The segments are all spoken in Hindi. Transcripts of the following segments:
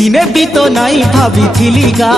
दिने भी तो नहीं भावी गा।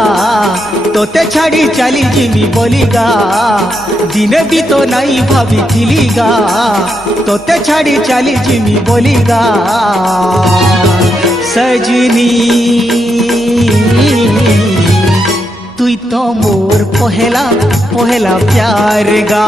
तोते छाड़ी चली जिमी बोलीगा दिने भी तो नहीं भावी गा। तोते छाड़ी चली जिमी बोलीगा सजनी तु तो मोर पहला पहला प्यार गा।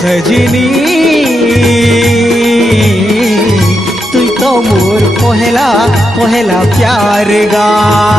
सजनी तु तो मोर पहला पहला प्यार गा।